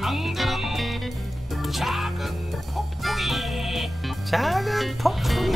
상대는 작은 폭풍이. 작은 폭풍이.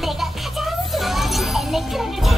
내가 가장 좋아하는 엘렉트론을 보고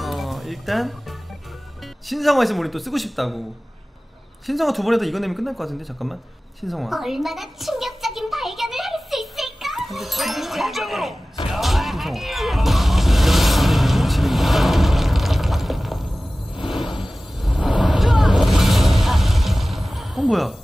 어 일단 신성화 있으면 우리 또 쓰고 싶다고. 신성화 두번 해도 이거 내면 끝날 것 같은데 잠깐만. 신성화. 얼마나 충격적인 발견을 할 수 있을까? 공장으로 어 뭐야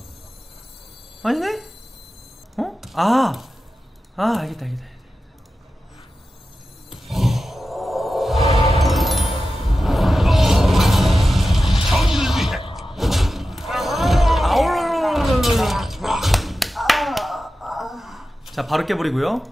아니네? 어? 아! 아 알겠다 알겠다 자 바로 깨버리고요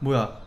뭐야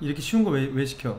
이렇게 쉬운 거 왜 왜 시켜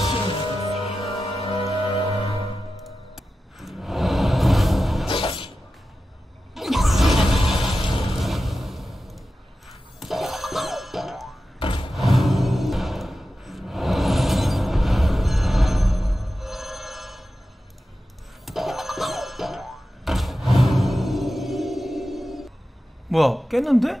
뭐야 깼는데?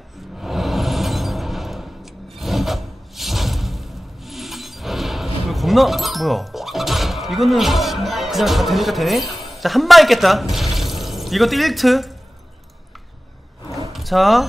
왜 겁나 뭐야? 이거는 그냥 다 되니까 되네? 자 한 방에 깼다. 이것도 1트. 자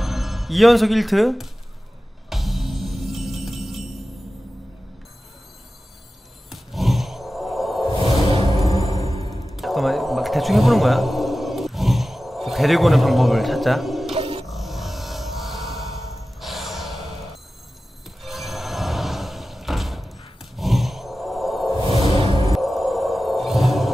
2연속 1트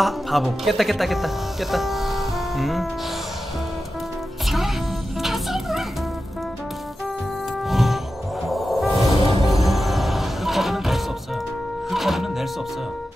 아 바보 깼다 깼다 깼다 깼다 음 해봐. 그 없어요. 그 카드는 낼 수 없어요.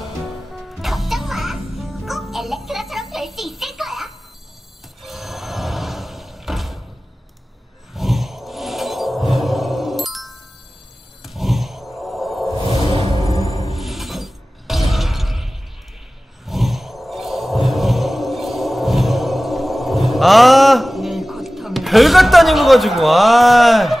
별것도 아닌 거 가지고, 아.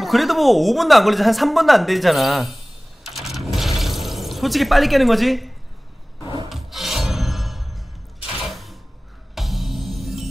뭐 그래도 뭐 5분도 안 걸리지, 한 3분도 안 되잖아. 솔직히 빨리 깨는 거지?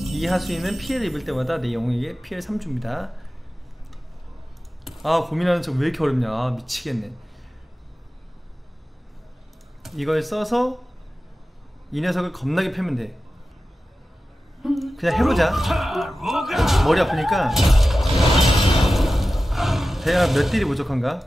이 하수인은 피해를 입을 때마다 내 영웅에게 피해를 3줍니다. 아, 고민하는 척 왜 이렇게 어렵냐. 아, 미치겠네. 이걸 써서 이 녀석을 겁나게 패면 돼. 그냥 해보자. 머리 아프니까. 대야 몇 딜이 부족한가?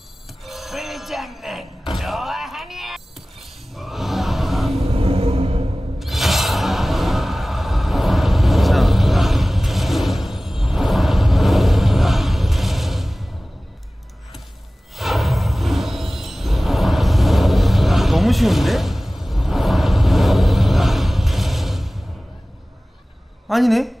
아니네?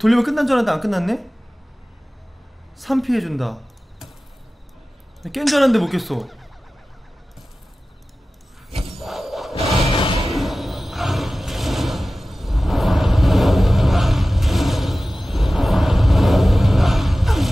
돌리면 끝난 줄 알았는데 안 끝났네? 3 피 해준다 깬 줄 알았는데 못 깼어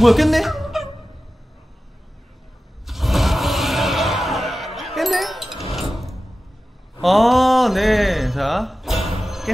뭐야? 깼네?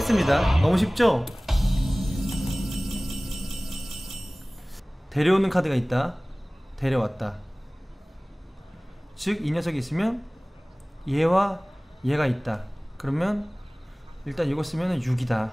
깼습니다. 너무 쉽죠? 데려오는 카드가 있다. 데려왔다. 즉, 이 녀석이 있으면 얘와 얘가 있다. 그러면 일단 이거 쓰면 6이다.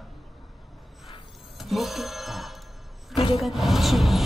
못겠다. 그대가 죽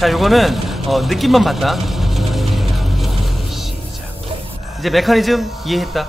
자 요거는 어, 느낌만 봤다 이제 메커니즘 이해했다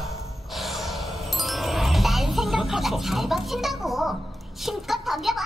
난 생각보다 잘 버틴다고. 힘껏 덤벼봐.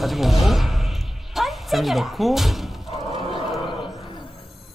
가지고 오고 데미지 넣고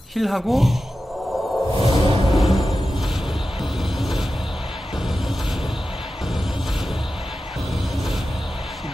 힐하고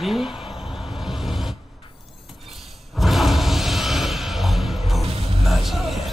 힐이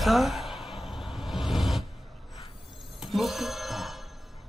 사 못겠다.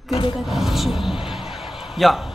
그대가 야!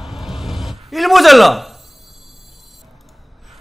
일 모자라!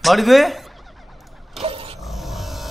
말이 돼?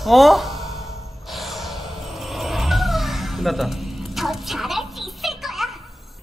어? 끝났다. 더 잘할 수 있을 거야.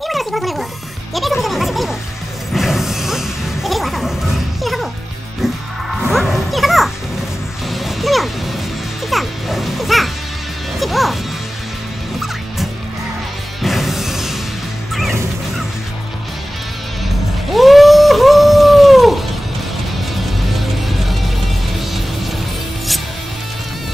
1분 정도 보내고 얘 빼고 보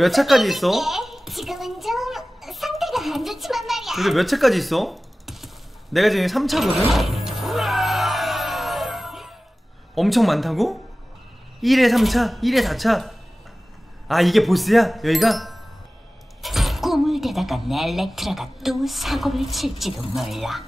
몇 차까지 있어? 지금은 좀 상태가 안 좋지만 말이야. 이게 몇 차까지 있어? 내가 지금 3차거든? 엄청 많다고? 1에 3차? 1에 4차? 아, 이게 보스야? 여기가? 꿈을 대다가 넬렉트라가 또 사고를 칠지도 몰라.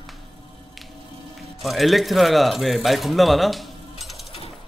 어, 엘렉트라가 왜 말 겁나 많아?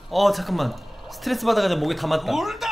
어, 잠깐만. 스트레스 받아가지고 목에 다 맞다. 울다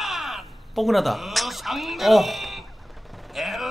뻐근하다. 어,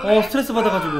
어, 스트레스 받아가지고.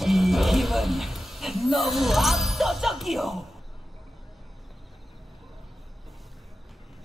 힘은 너무 압도적이요.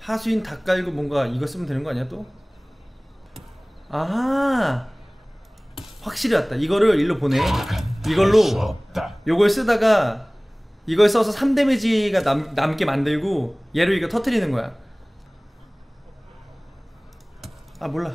하수인 닭 깔고 뭔가 이거 쓰면 되는 거 아니야 또? 아 확실히 왔다 이거를 일로 보내 수 이걸로 요걸 쓰다가 이걸 써서 3데미지가 남, 남게 만들고 얘로 이거 터트리는 거야 아 몰라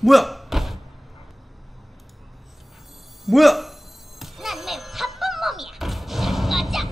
뭐야 뭐야 난 매우 바쁜 몸이야. 자, 꺼져.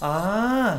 아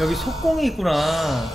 여기 속공이 있구나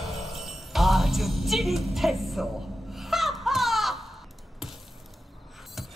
아주 찌릿했어.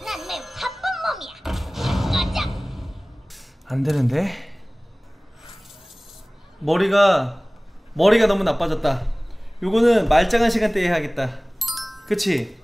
난 매우 바쁜 몸이야. 자, 꺼져. 안 되는데 머리가 머리가 너무 나빠졌다. 요거는 말짱한 시간대에 해야겠다. 그치?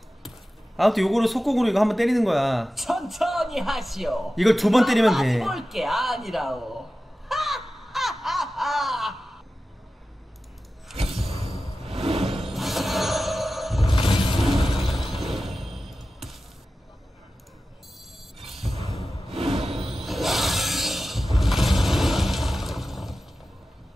아무튼 요거를 속공으로 이거 한번 때리는 거야. 천천히 하시오. 이걸 두 번 때리면 돼. 볼게 아니라오.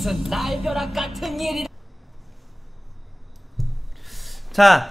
무슨 날벼락 같은 일이 자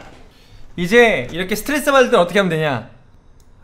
이제 이렇게 스트레스 받을 땐 어떻게 하면 되냐?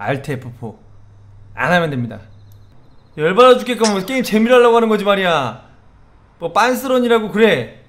Alt F4 안 하면 됩니다. 열받아 죽겠고 뭐 게임 재미로 하려고 하는 거지 말이야. 뭐 빤스런이라고 그래.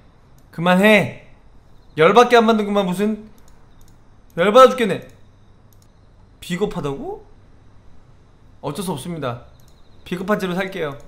그만해. 열받게 안 만든구만 무슨 열받아 죽겠네. 비겁하다고? 어쩔 수 없습니다. 비겁한 채로 살게요